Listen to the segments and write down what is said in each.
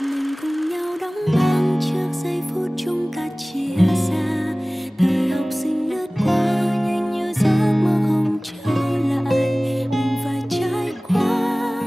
mình cùng nhau đóng băng trước giây phút chúng ta chia xa. Thời học sinh lướt qua, nhanh như giấc mơ không trở lại. Mình phải trải qua,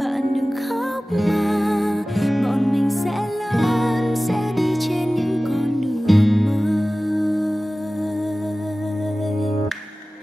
bạn đừng khóc mà. Bọn mình sẽ lớn, sẽ đi trên những con đường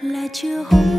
mới. Là chưa hôm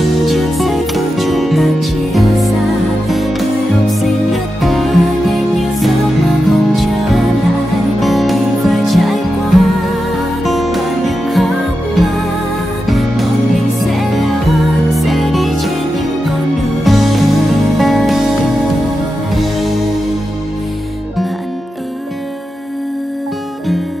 you.